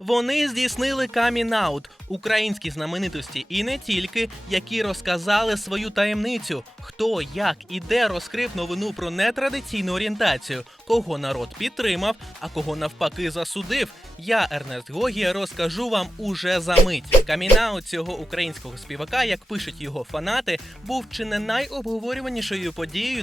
Вони здійснили камін-аут українські знаменитості і не тільки, які розказали свою таємницю, хто, як і де розкрив новину про нетрадиційну орієнтацію, кого народ підтримав, а кого навпаки засудив. Я, Ернест Гогія, розкажу вам уже за мить. Камінаут цього українського співака, як пишуть його фанати, був чи не найобговорюванішою подією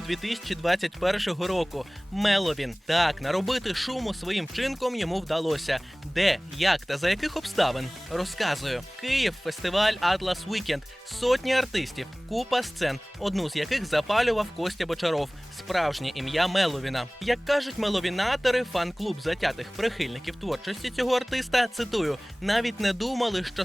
2021 року. Меловін так наробити шуму своїм вчинком йому вдалося. Де, як та за яких обставин розказую. Київ, фестиваль Атлас Вікенд, сотні артистів, купа сцен, одну з яких запалював Костя Бочаров, справжнє ім'я Меловіна. Як кажуть меловінатори, фан-клуб затятих прихильників творчості цього артиста, цитую, навіть не думали, що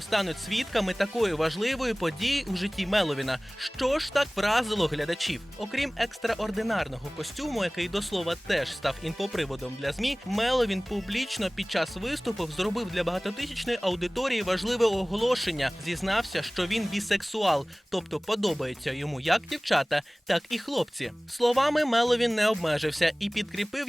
стануть свідками такої важливої події у житті Меловіна. Що ж так вразило глядачів? Окрім екстраординарного костюму, який до слова теж став інфоприводом для змі, Меловін публічно під час виступів зробив для багатотисячної аудиторії важливе оголошення. Зізнався, що він бісексуал, тобто подобається йому як дівчата, так і хлопці. Словами Меловін не обмежився і підкріпив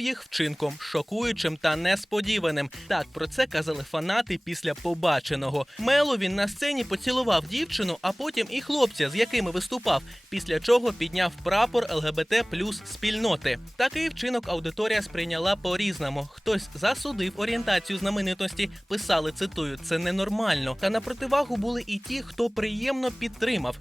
їх вчинком, шокуючим та несподіваним. Так про це казали фанати після побаченого. Меловін на сцені поцілував дівчину, а потім і хлопця, з якими виступав, після чого підняв прапор ЛГБТ плюс спільноти. Такий вчинок аудиторія сприйняла по-різному. Хтось засудив орієнтацію знаменитості, писали цитую, це ненормально. Та на противагу були і ті, хто приємно підтримав.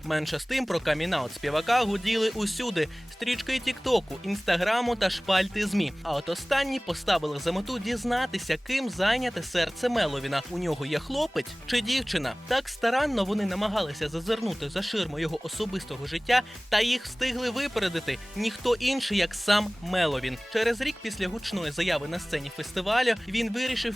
Менше з тим про камінаут співака гуділи усюди: стрічки Тіктоку, інстаграму та шпальти змі. А от останні поставили за мету дізнатися, ким зайняте серце Меловіна. У нього є хлопець чи дівчина. Так старанно вони намагалися зазирнути за ширму його особистого життя, та їх встигли випередити ніхто інший, як сам Меловін. Через рік після гучної заяви на сцені фестивалю він вирішив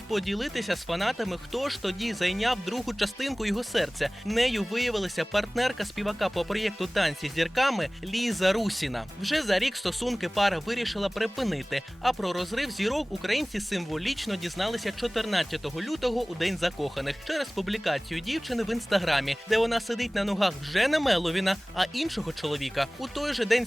поділитися з фанатами, хто ж тоді зайняв другу частинку його серця. Нею виявилася партнерка співака по проєкту танці зірками Ліза Русіна. Вже за рік стосунки пара вирішила припинити. А про розрив зірок українці символічно дізналися 14 лютого у день закоханих через публікацію дівчини в інстаграмі, де вона сидить на ногах вже не Меловіна, а іншого чоловіка. У той же день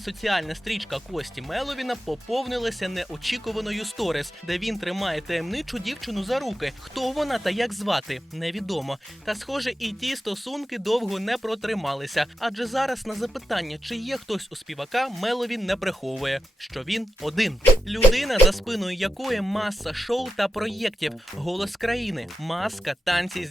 соціальна стрічка Кості Меловіна поповнилася неочікуваною сторіс, де він тримає таємничу дівчину за руки. Хто вона та як звати, невідомо. Та схоже, і ті стосунки довго не протрималися. Адже зараз на запитання, чи є хтось у співака, Меловін не приховує, що він один. Людина, за спиною якої маса шоу та проєктів, голос країни, маска, танці з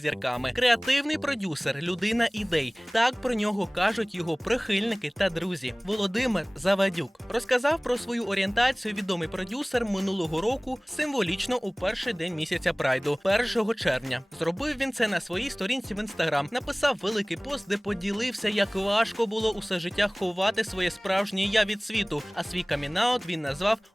зірками, креативний продюсер, людина ідей. Так про нього кажуть його прихильники та друзі. Володимир Завадюк розказав про свою орієнтацію відомий продюсер минулого року символічно у перший день місяця прайду, 1 червня. Зробив він це на своїй сторінці в інстаграм. Написав великий пост, де поділився, як важко було усе життя ховати своє справжнє я від світу. А свій камінаут він назвав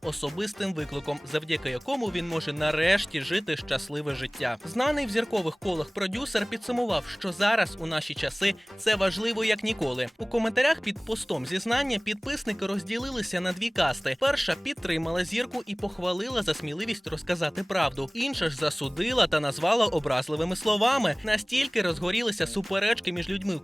особистим викликом, завдяки якому він може нарешті жити щасливе життя. Знаний в зіркових колах продюсер підсумував, що зараз у наші часи це важливо як ніколи. У коментарях під постом зізнання підписники розділилися на дві касти. Перша підтримала зірку і похвалила за сміливість розказати правду. Інша ж засудила та назвала образливими словами. Настільки розгорілися суперечки між людьми в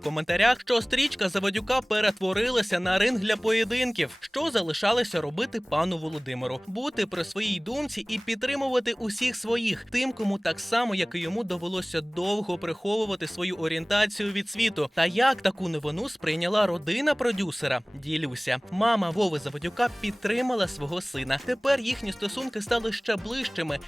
коментарях, що стрічка Заводюка перетворилася на ринг для поєдинків. Що залишалося робити пану Володимиру? Бути при своїй думці і підтримувати усіх своїх, тим, кому так само, як і йому довелося довго приховувати свою орієнтацію від світу. Та як таку новину сприйняла родина продюсера? Ділюся. Мама Вови Заводюка підтримала свого сина. Тепер їхні стосунки стали ще ближчими.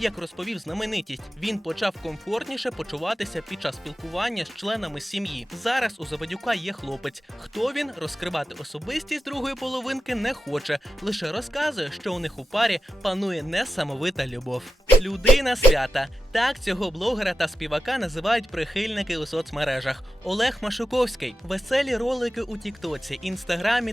Як розповів знаменитість, він почав комфортніше почуватися під час спілкування з членами сім'ї. Зараз у Заводюка є хлопець. Хто він розкривати особистість другої половинки не хоче, лише розказує, що у них у парі панує несамовита любов. Людина свята. Так цього блогера та співака називають прихильники у соцмережах. Олег Машуковський, веселі ролики у Тіктоці, інстаграмі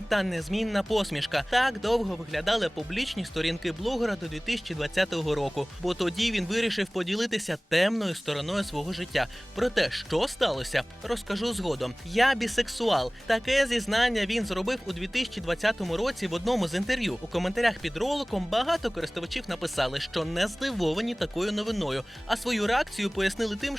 та незмінна посмішка. Так довго виглядали публічні сторінки блогера до 2020 року, бо тоді він вирішив поділитися темною стороною свого життя. Про те, що сталося, розкажу згодом. Я бісексуал. Таке зізнання він зробив у 2020 році в одному з інтерв'ю. У коментарях під роликом багато користувачів написали, що не здивовані такою новиною. А свою реакцію пояснили тим,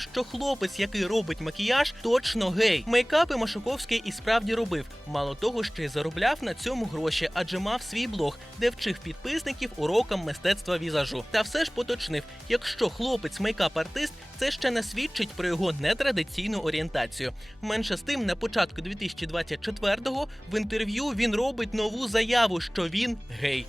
що хлопець, який робить макіяж, точно гей. Мейкапи Машуковський і справді робив. Мало того, що й заробляв на цьому гроші, адже мав свій блог, де вчив підписників урокам мистецтва візажу. Та все ж поточнив: якщо хлопець мейкап-артист, це ще не свідчить про його нетрадиційну орієнтацію. Менше з тим, на початку 2024-го в інтерв'ю він робить нову заяву, що він гей.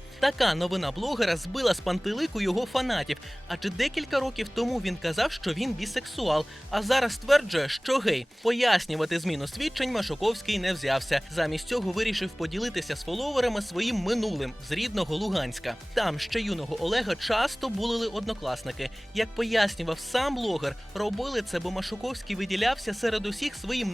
Така новина блогера збила з пантелику його фанатів. Адже декілька років тому він казав, що він бісексуал, а зараз стверджує, що гей. Пояснювати зміну свідчень Машуковський не взявся. Замість цього вирішив поділитися з фоловерами своїм минулим з рідного Луганська. Там ще юного Олега часто булили однокласники. Як пояснював сам блогер, робили це, бо Машуковський виділявся серед усіх своїм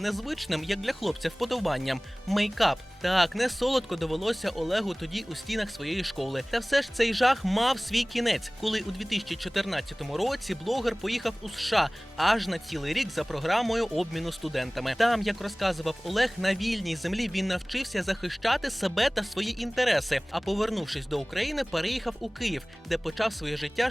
незвичним, як для хлопця, вподобанням мейкап. Так, не солодко довелося Олегу тоді у стінах своєї школи. Та все ж цей жах мав свій кінець, коли у 2014 році блогер поїхав у США аж на цілий рік за програмою обміну студентами. Там, як розказував Олег, на вільній землі він навчився захищати себе та свої інтереси. А повернувшись до України, переїхав у Київ, де почав своє життя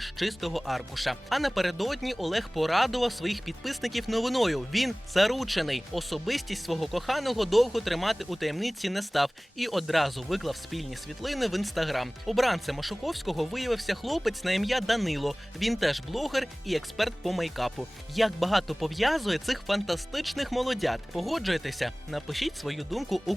з чистого аркуша. А напередодні Олег порадував своїх підписників новиною. Він заручений. Особистість свого коханого довго тримати у таємниці не став і одразу виклав спільні світлини в інстаграм. Обранцем Машуковського виявився хлопець на ім'я Данило. Він теж блогер і експерт по мейкапу. Як багато пов'язує цих фантастичних молодят? Погоджуєтеся? Напишіть свою думку у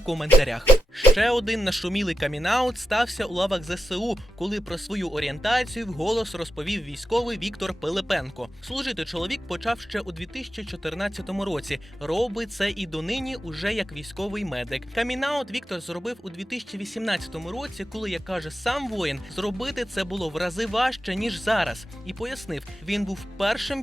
коментарях. Ще один нашумілий камінаут стався у лавах ЗСУ, коли про свою орієнтацію вголос розповів військовий Віктор Пилипенко. Служити чоловік почав ще у 2014 році. Робить це і донині уже як військовий медик. Камінаут Віктор зробив у 2018 році, коли, як каже сам воїн, зробити це було в рази важче ніж зараз. І пояснив, він був першим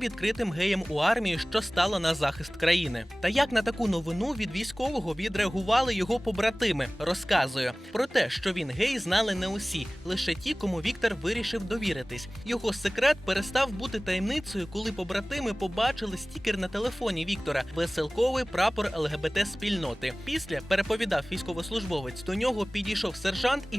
відкритим геєм у армії, що стало на захист країни. Та як на таку новину від військового відреагували його побратими, розказує про те, що він гей, знали не усі, лише ті, кому Віктор вирішив довіритись. Його секрет перестав бути таємницею, коли побратими побачили стікер на телефоні Віктора, веселковий прапор ЛГБТ спільноти. Після переповідав військовослужбовець. До нього підійшов сержант і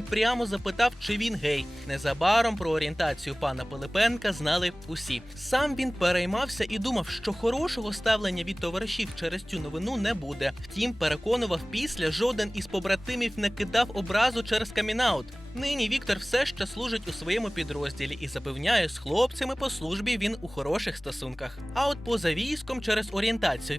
прямо запитав, чи він гей. Незабаром про орієнтацію пана Пилипенка знали усі. Сам він переймався і думав, що хорошого ставлення від товаришів через цю новину не буде. Втім, переконував після жоден із побратимів не кидав образу через камінаут. Нині Віктор все ще служить у своєму підрозділі і запевняє, з хлопцями по службі він у хороших стосунках. А от поза військом через орієнтацію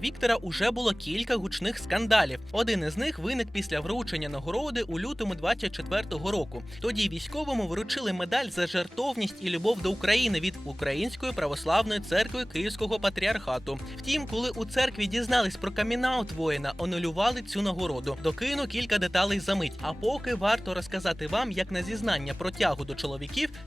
Віктора уже було кілька гучних скандалів. Один із них виник після вручення нагороди у лютому 24-го року. Тоді військовому вручили медаль за жертовність і любов до України від Української православної церкви Київського патріархату. Втім, коли у церкві дізнались про камінаут воїна, анулювали цю нагороду. Докину кілька деталей за мить. А поки варто розказати вам, як на зізнання про тягу до чоловіків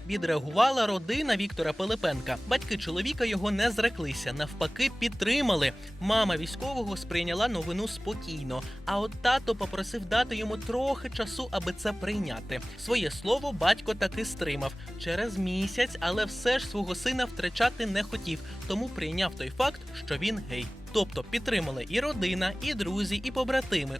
відреагувала родина Віктора Пилипенка. Батьки чоловіка його не зреклися, навпаки, підтримали. Мама військового сприйняла новину спокійно. А от тато попросив дати йому трохи часу, аби це прийняти. Своє слово батько таки стримав через місяць, але все ж свого сина втрачати не хотів, тому прийняв той факт, що він гей. Тобто підтримали і родина, і друзі, і побратими,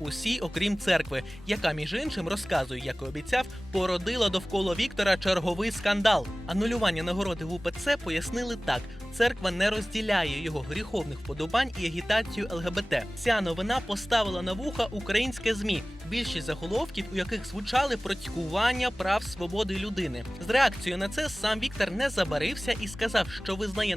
усі, окрім церкви, яка між іншим розказує, як і обіцяв, породила довкола Віктора черговий скандал. Анулювання нагороди в УПЦ пояснили так: церква не розділяє його гріховних вподобань і агітацію ЛГБТ. Ця новина поставила на вуха українське змі. Більшість заголовків, у яких звучали про цькування прав свободи людини. З реакцією на це сам Віктор не забарився і сказав, що визнає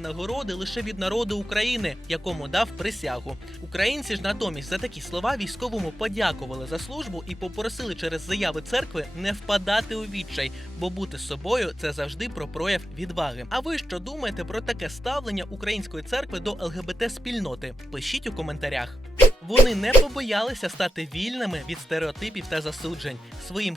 нагороди лише від народу України, якому дав присягу. Українці ж натомість за такі слова військовому подякували за службу і попросили через заяви церкви не впадати у відчай, бо бути собою це завжди про прояв відваги. А ви що думаєте про таке ставлення української церкви до ЛГБТ спільноти? Пишіть у коментарях. Вони не побоялися стати вільними від стереотипів та засуджень. Своїм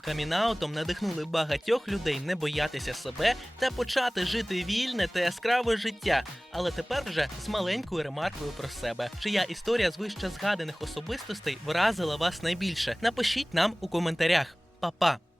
камінаутом надихнули багатьох людей не боятися себе та почати жити вільне та яскраве життя. Але тепер вже з маленькою ремаркою про себе. Чия історія з вище згаданих особистостей вразила вас найбільше? Напишіть нам у коментарях. Па-па!